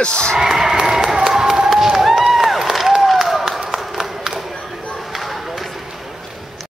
Yes!